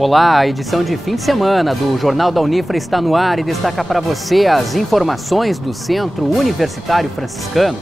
Olá, a edição de fim de semana do Jornal da Unifra está no ar e destaca para você as informações do Centro Universitário Franciscano.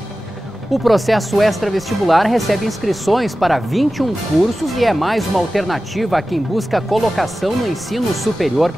O processo extra-vestibular recebe inscrições para 21 cursos e é mais uma alternativa a quem busca colocação no ensino superior.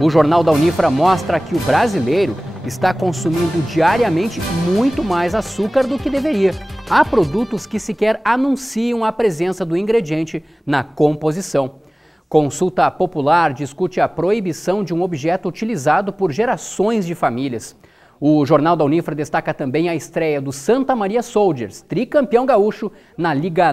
O Jornal da Unifra mostra que o brasileiro está consumindo diariamente muito mais açúcar do que deveria. Há produtos que sequer anunciam a presença do ingrediente na composição. Consulta popular discute a proibição de um objeto utilizado por gerações de famílias. O Jornal da Unifra destaca também a estreia do Santa Maria Soldiers, tricampeão gaúcho, na Liga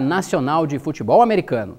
Nacional de Futebol Americano.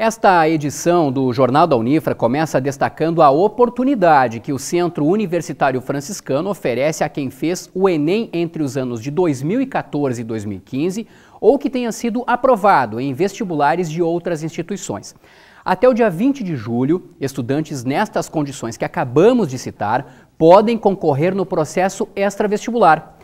Esta edição do Jornal da Unifra começa destacando a oportunidade que o Centro Universitário Franciscano oferece a quem fez o Enem entre os anos de 2014 e 2015 ou que tenha sido aprovado em vestibulares de outras instituições. Até o dia 20 de julho, estudantes nestas condições que acabamos de citar podem concorrer no processo extra-vestibular.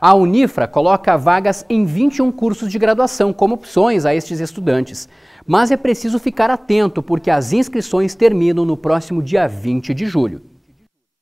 A Unifra coloca vagas em 21 cursos de graduação como opções a estes estudantes. Mas é preciso ficar atento, porque as inscrições terminam no próximo dia 20 de julho.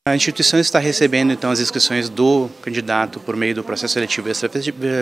A instituição está recebendo então as inscrições do candidato por meio do processo seletivo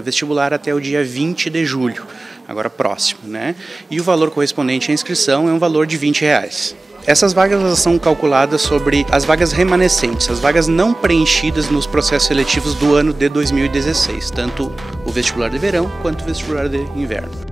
vestibular até o dia 20 de julho, agora próximo, né? E o valor correspondente à inscrição é um valor de 20 reais. Essas vagas são calculadas sobre as vagas remanescentes, as vagas não preenchidas nos processos seletivos do ano de 2016, tanto o vestibular de verão quanto o vestibular de inverno.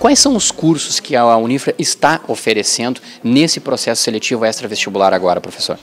Quais são os cursos que a Unifra está oferecendo nesse processo seletivo extra-vestibular agora, professor?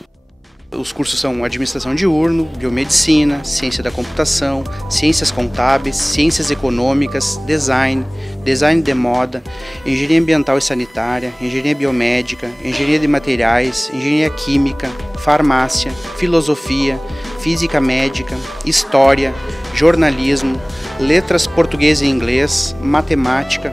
Os cursos são Administração Diurno, Biomedicina, Ciência da Computação, Ciências Contábeis, Ciências Econômicas, Design, Design de Moda, Engenharia Ambiental e Sanitária, Engenharia Biomédica, Engenharia de Materiais, Engenharia Química, Farmácia, Filosofia, Física Médica, História, Jornalismo, letras português e inglês, matemática,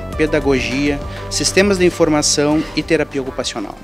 pedagogia, sistemas de informação e terapia ocupacional.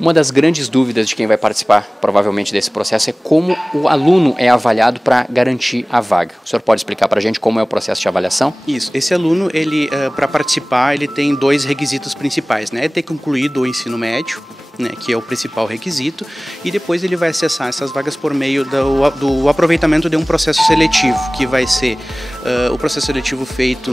Uma das grandes dúvidas de quem vai participar, provavelmente, desse processo é como o aluno é avaliado para garantir a vaga. O senhor pode explicar para a gente como é o processo de avaliação? Isso. Esse aluno, ele, uh, para participar, ele tem dois requisitos principais, né? É ter concluído o ensino médio, né, que é o principal requisito, e depois ele vai acessar essas vagas por meio do, do aproveitamento de um processo seletivo, que vai ser uh, o processo seletivo feito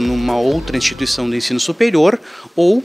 numa outra instituição de ensino superior ou uh,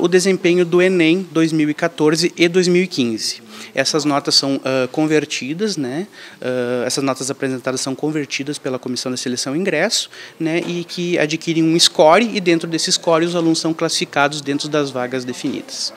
o desempenho do Enem 2014 e 2015 essas notas são uh, convertidas, né? Uh, essas notas apresentadas são convertidas pela comissão de seleção ingresso, né? E que adquirem um score e dentro desse score os alunos são classificados dentro das vagas definidas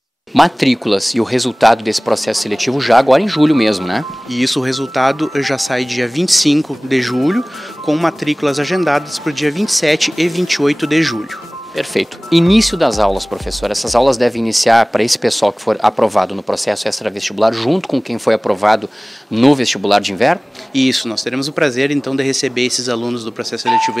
matrículas e o resultado desse processo seletivo já agora em julho mesmo, né? E isso, o resultado já sai dia 25 de julho, com matrículas agendadas para o dia 27 e 28 de julho. Perfeito. Início das aulas, professor. Essas aulas devem iniciar para esse pessoal que for aprovado no processo extra-vestibular, junto com quem foi aprovado no vestibular de inverno? Isso, nós teremos o prazer então de receber esses alunos do processo seletivo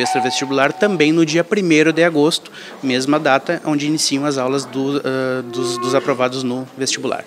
extra-vestibular também no dia 1 de agosto, mesma data onde iniciam as aulas do, uh, dos, dos aprovados no vestibular.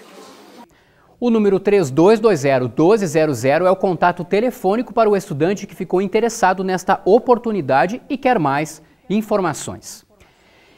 O número 3220-1200 é o contato telefônico para o estudante que ficou interessado nesta oportunidade e quer mais informações.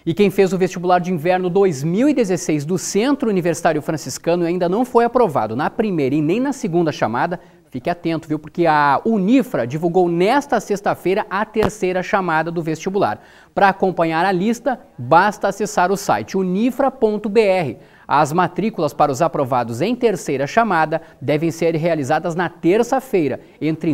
E quem fez o vestibular de inverno 2016 do Centro Universitário Franciscano e ainda não foi aprovado na primeira e nem na segunda chamada, fique atento, viu? Porque a Unifra divulgou nesta sexta-feira a terceira chamada do vestibular. Para acompanhar a lista, basta acessar o site unifra.br. As matrículas para os aprovados em terceira chamada devem ser realizadas na terça-feira, entre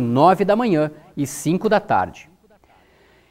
9 da manhã e 5 da tarde.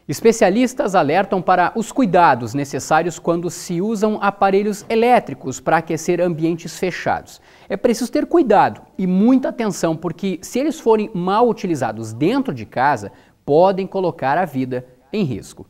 Especialistas alertam para os cuidados necessários quando se usam aparelhos elétricos para aquecer ambientes fechados. É preciso ter cuidado e muita atenção, porque se eles forem mal utilizados dentro de casa, podem colocar a vida em risco.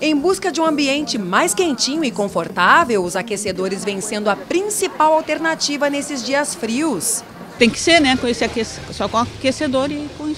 Em busca de um ambiente mais quentinho e confortável, os aquecedores vêm sendo a principal alternativa nesses dias frios. Tem que ser, né? Com esse aquecedor, só com aquecedor e com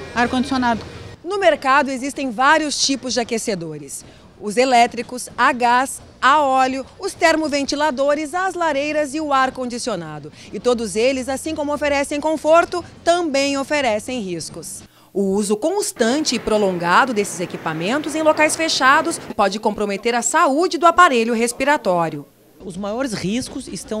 ar-condicionado. No mercado existem vários tipos de aquecedores. Os elétricos, a gás, a óleo, os termoventiladores, as lareiras e o ar-condicionado. E todos eles, assim como oferecem conforto, também oferecem riscos. O uso constante e prolongado desses equipamentos em locais fechados pode comprometer a saúde do aparelho respiratório. Os maiores riscos estão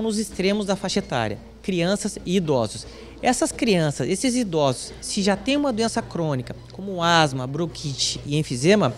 nos extremos da faixa etária, crianças e idosos. Essas crianças, esses idosos, se já têm uma doença crônica, como asma, bronquite e enfisema,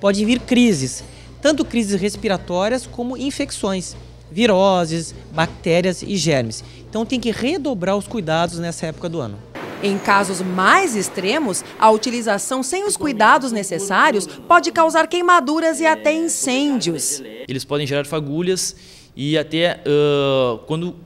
podem vir crises, tanto crises respiratórias como infecções, viroses, bactérias e germes. Então tem que redobrar os cuidados nessa época do ano. Em casos mais extremos, a utilização sem os cuidados necessários pode causar queimaduras e até incêndios. Eles podem gerar fagulhas e até uh, quando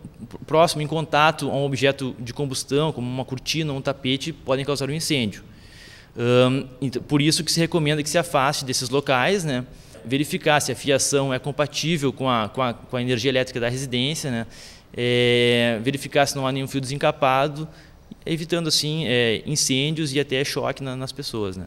próximo em contato a um objeto de combustão, como uma cortina ou um tapete, podem causar um incêndio. Um, por isso que se recomenda que se afaste desses locais, né? verificar se a fiação é compatível com a, com a, com a energia elétrica da residência, né? É, verificar se não há nenhum fio desencapado, evitando assim é, incêndios e até choque na, nas pessoas. Né?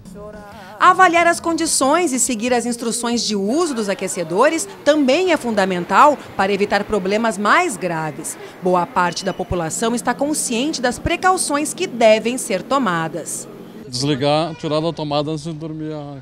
Avaliar as condições e seguir as instruções de uso dos aquecedores também é fundamental para evitar problemas mais graves. Boa parte da população está consciente das precauções que devem ser tomadas. Desligar, tirar da tomada antes de dormir a,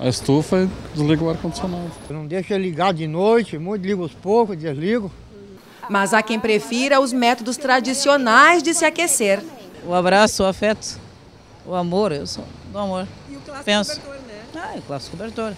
a estufa e desliga o ar-condicionado. Não deixa ligar de noite, muito ligo os poucos, desligo. Mas há quem prefira os métodos tradicionais de se aquecer. O abraço, o afeto, o amor, eu sou do amor. E o clássico Penso. cobertor, né? Ah, o clássico cobertor.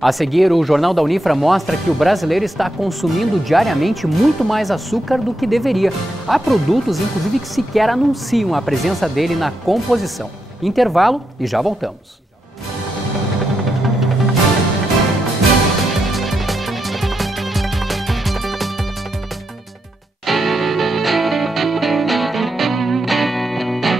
A seguir, o Jornal da Unifra mostra que o brasileiro está consumindo diariamente muito mais açúcar do que deveria. Há produtos, inclusive, que sequer anunciam a presença dele na composição. Intervalo e já voltamos.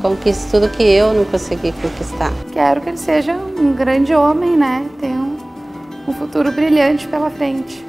Ela conquista tudo que eu não consegui conquistar. Quero que ele seja um grande homem, né? Tenha um, um futuro brilhante pela frente.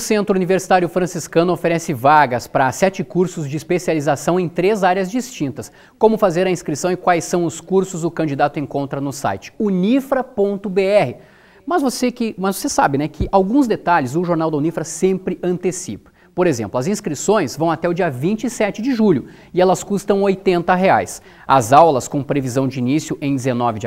O Centro Universitário Franciscano oferece vagas para sete cursos de especialização em três áreas distintas. Como fazer a inscrição e quais são os cursos o candidato encontra no site unifra.br. Mas você que, mas você sabe, né, que alguns detalhes o Jornal da Unifra sempre antecipa. Por exemplo, as inscrições vão até o dia 27 de julho e elas custam 80 reais. As aulas, com previsão de início em 19 de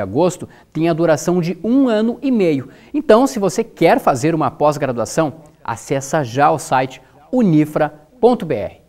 agosto, têm a duração de um ano e meio. Então, se você quer fazer uma pós-graduação, acessa já o site unifra.br.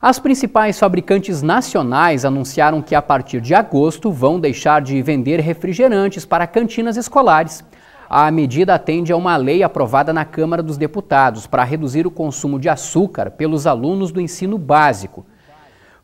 As principais fabricantes nacionais anunciaram que a partir de agosto vão deixar de vender refrigerantes para cantinas escolares. A medida atende a uma lei aprovada na Câmara dos Deputados para reduzir o consumo de açúcar pelos alunos do ensino básico.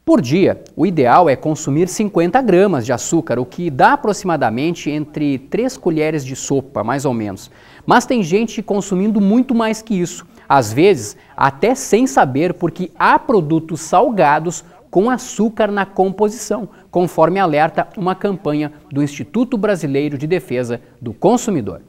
Por dia, o ideal é consumir 50 gramas de açúcar, o que dá aproximadamente entre 3 colheres de sopa, mais ou menos. Mas tem gente consumindo muito mais que isso, às vezes até sem saber, porque há produtos salgados com açúcar na composição, conforme alerta uma campanha do Instituto Brasileiro de Defesa do Consumidor.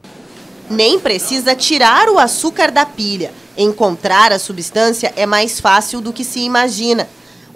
Nem precisa tirar o açúcar da pilha. Encontrar a substância é mais fácil do que se imagina.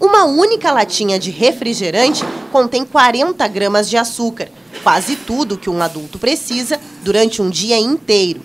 Uma única latinha de refrigerante contém 40 gramas de açúcar, quase tudo que um adulto precisa durante um dia inteiro.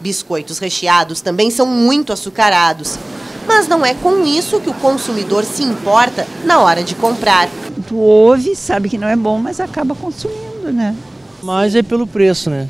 Biscoitos recheados também são muito açucarados. Mas não é com isso que o consumidor se importa na hora de comprar. tu ouve, sabe que não é bom, mas acaba consumindo, né? Mas é pelo preço, né?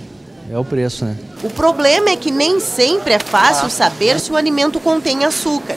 É o preço, né? O problema é que nem sempre é fácil saber se o alimento contém açúcar.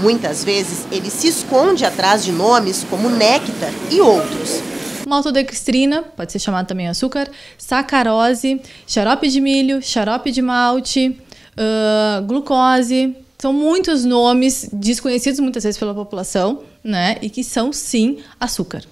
Muitas vezes ele se esconde atrás de nomes como néctar e outros. Maltodextrina, pode ser chamado também açúcar, sacarose, xarope de milho, xarope de malte, uh, glucose. São muitos nomes desconhecidos muitas vezes pela população, né? E que são sim açúcar.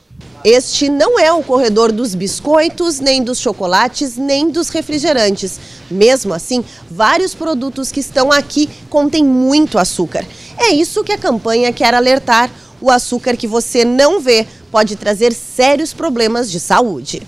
Este não é o corredor dos biscoitos, nem dos chocolates, nem dos refrigerantes. Mesmo assim, vários produtos que estão aqui contêm muito açúcar. É isso que a campanha quer alertar. O açúcar que você não vê pode trazer sérios problemas de saúde.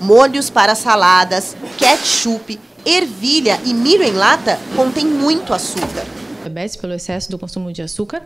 Molhos para saladas, ketchup, ervilha e milho em lata contêm muito açúcar diabetes pelo excesso do consumo de açúcar.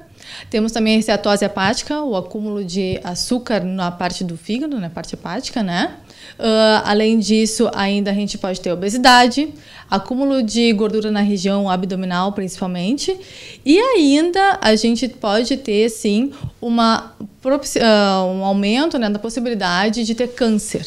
Temos também a esteatose hepática, o acúmulo de açúcar na parte do fígado, na parte hepática, né? Uh, além disso, ainda a gente pode ter obesidade, acúmulo de gordura na região abdominal, principalmente, e ainda a gente pode ter, sim, uma, uh, um aumento né, da possibilidade de ter câncer.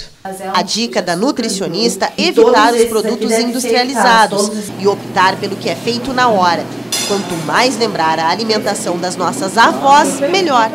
A dica da nutricionista é evitar os produtos industrializados e optar pelo que é feito na hora. Quanto mais lembrar a alimentação das nossas avós, melhor.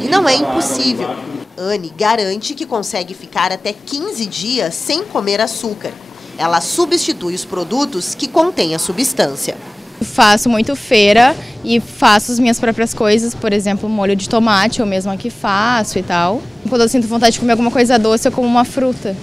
E não é impossível. Anne garante que consegue ficar até 15 dias sem comer açúcar. Ela substitui os produtos que contêm a substância. Faço muito feira e faço as minhas próprias coisas, por exemplo, molho de tomate, eu mesma que faço e tal. Quando eu sinto vontade de comer alguma coisa doce, eu como uma fruta.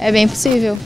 É bem possível.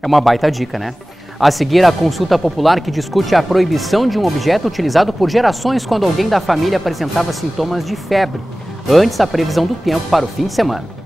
É uma baita dica, né? A seguir, a consulta popular que discute a proibição de um objeto utilizado por gerações quando alguém da família apresentava sintomas de febre. Antes, a previsão do tempo para o fim de semana.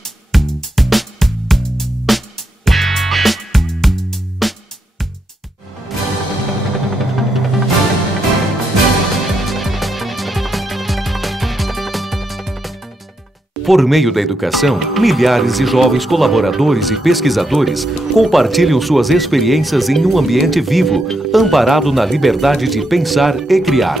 Por meio da educação, milhares de jovens colaboradores e pesquisadores compartilham suas experiências em um ambiente vivo, amparado na liberdade de pensar e criar.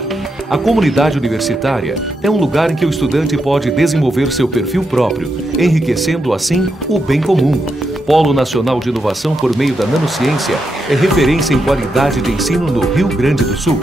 A comunidade universitária é um lugar em que o estudante pode desenvolver seu perfil próprio, enriquecendo assim o bem comum. Polo Nacional de Inovação por meio da Nanociência é referência em qualidade de ensino no Rio Grande do Sul.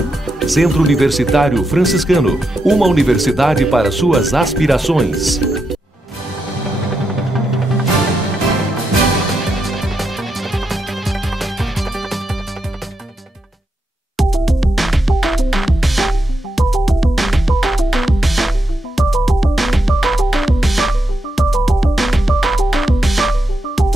Centro Universitário Franciscano, uma universidade para suas aspirações.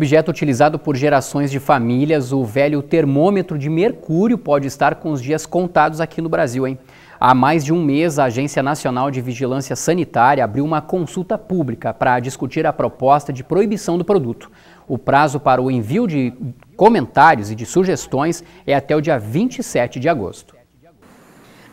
Objeto utilizado por gerações de famílias, o velho termômetro de mercúrio pode estar com os dias contados aqui no Brasil, hein? Há mais de um mês, a Agência Nacional de Vigilância Sanitária abriu uma consulta pública para discutir a proposta de proibição do produto. O prazo para o envio de comentários e de sugestões é até o dia 27 de agosto.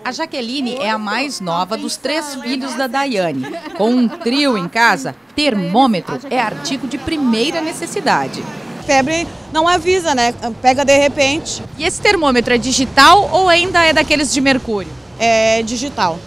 A Jaqueline é a mais nova dos três filhos da Daiane. Com um trio em casa, termômetro é artigo de primeira necessidade. Febre não avisa, né? Pega de repente. E esse termômetro é digital ou ainda é daqueles de mercúrio? É digital.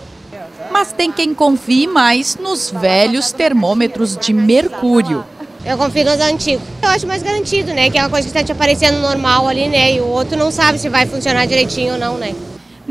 Mas tem quem confie mais nos velhos termômetros de mercúrio. Eu confio nos antigos. Eu acho mais garantido, né? Que é uma coisa que está te aparecendo normal ali, né? E o outro não sabe se vai funcionar direitinho ou não, né?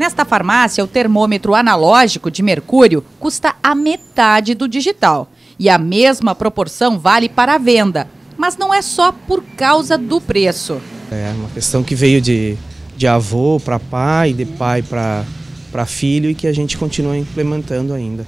Nesta farmácia, o termômetro analógico de mercúrio custa a metade do digital. E a mesma proporção vale para a venda. Mas não é só por causa do preço. É uma questão que veio de, de avô para pai, de pai para filho e que a gente continua implementando ainda.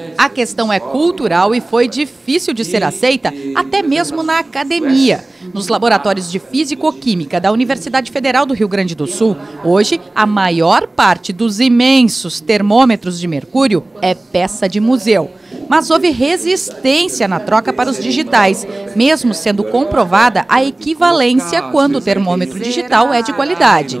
A questão é cultural e foi difícil de ser aceita até mesmo na academia. Nos laboratórios de Físico-Química da Universidade Federal do Rio Grande do Sul, hoje a maior parte dos imensos termômetros de mercúrio é peça de museu. Mas houve resistência na troca para os digitais, mesmo sendo comprovada a equivalência quando o termômetro digital é de qualidade.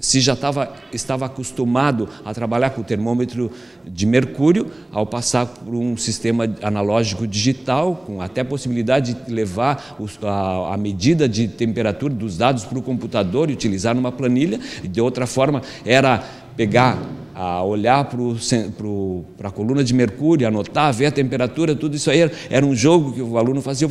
Se já tava, estava acostumado a trabalhar com o termômetro de mercúrio, ao passar por um sistema analógico digital, com até possibilidade de levar a, a medida de temperatura dos dados para o computador e utilizar numa planilha, de outra forma era pegar a olhar para a coluna de mercúrio, anotar, ver a temperatura, tudo isso aí era, um jogo que o aluno fazia, o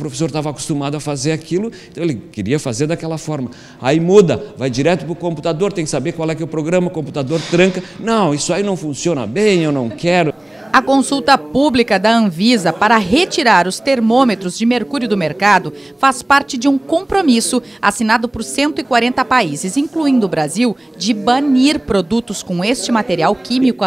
professor estava acostumado a fazer aquilo, então ele queria fazer daquela forma. Aí muda, vai direto para o computador, tem que saber qual é que é o programa, o computador tranca. Não, isso aí não funciona bem, eu não quero. A consulta pública da Anvisa para retirar os termômetros de mercúrio do mercado faz parte de um compromisso assinado por 140 países, incluindo o Brasil, de banir produtos com este material químico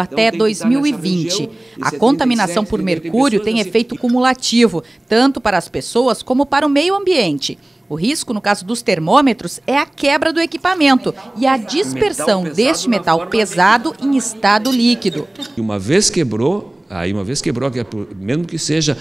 até 2020. A contaminação por mercúrio tem efeito cumulativo, tanto para as pessoas como para o meio ambiente. O risco, no caso dos termômetros, é a quebra do equipamento e a dispersão deste metal pesado em estado líquido. Uma vez quebrou, Aí uma vez quebrou, mesmo que seja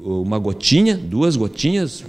uma gotinha, duas gotinhas,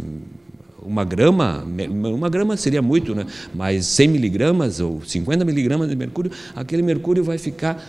uma grama, uma grama seria muito, né? mas 100 miligramas ou 50 miligramas de mercúrio, aquele mercúrio vai ficar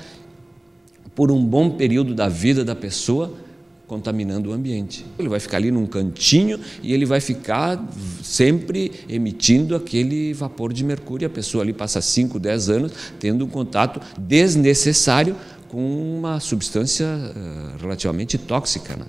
por um bom período da vida da pessoa contaminando o ambiente. Ele vai ficar ali num cantinho e ele vai ficar sempre emitindo aquele vapor de mercúrio. A pessoa ali passa 5, 10 anos tendo um contato desnecessário com uma substância uh, relativamente tóxica. Né?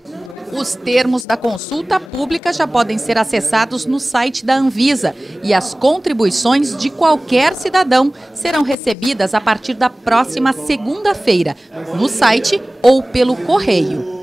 Os termos da consulta pública já podem ser acessados no site da Anvisa e as contribuições de qualquer cidadão serão recebidas a partir da próxima segunda-feira, no site ou pelo correio.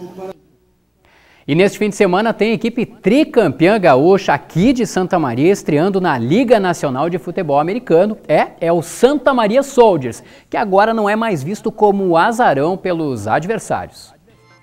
E neste fim de semana tem equipe tricampeã gaúcha aqui de Santa Maria estreando na Liga Nacional de Futebol Americano. É, é o Santa Maria Soldiers, que agora não é mais visto como azarão pelos adversários.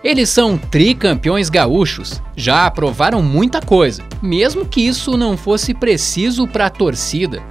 Eles são tricampeões gaúchos, já aprovaram muita coisa, mesmo que isso não fosse preciso para a torcida.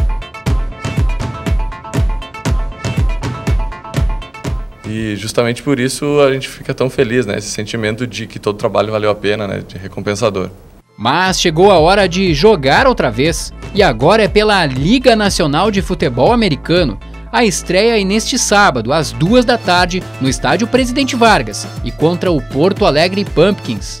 E justamente por isso a gente fica tão feliz, né? Esse sentimento de que todo trabalho valeu a pena, né? De recompensador. Mas chegou a hora de jogar outra vez. E agora é pela Liga Nacional de Futebol Americano. A estreia é neste sábado, às duas da tarde, no estádio Presidente Vargas e contra o Porto Alegre Pumpkins.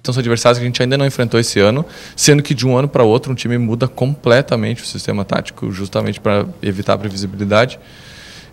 Então são adversários que a gente ainda não enfrentou esse ano, sendo que de um ano para outro um time muda completamente o sistema tático, justamente para evitar a previsibilidade.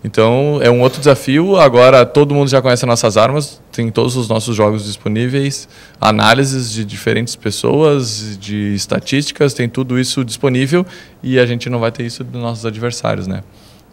Então é um outro desafio. Agora todo mundo já conhece as nossas armas, tem todos os nossos jogos disponíveis, análises de diferentes pessoas, de estatísticas, tem tudo isso disponível e a gente não vai ter isso dos nossos adversários, né?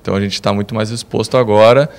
Então a gente está muito mais exposto agora.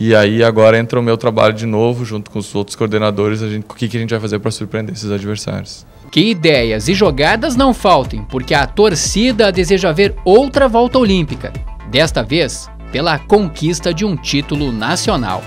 E aí agora entra o meu trabalho de novo, junto com os outros coordenadores, a gente, o que, que a gente vai fazer para surpreender esses adversários. Que ideias e jogadas não faltem, porque a torcida deseja ver outra volta olímpica. Desta vez, pela conquista de um título nacional.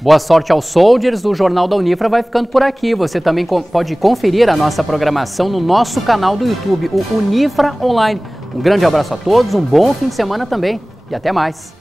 Boa sorte aos Soldiers. O Jornal da Unifra vai ficando por aqui. Você também pode conferir a nossa programação no nosso canal do YouTube, o Unifra Online. Um grande abraço a todos, um bom fim de semana também e até mais.